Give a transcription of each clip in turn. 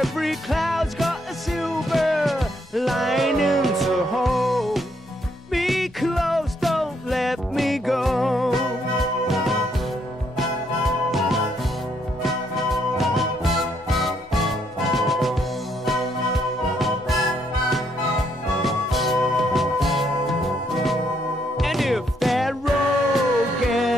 every cloud's gone.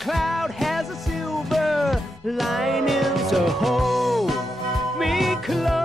cloud has a silver lining, so hold me close.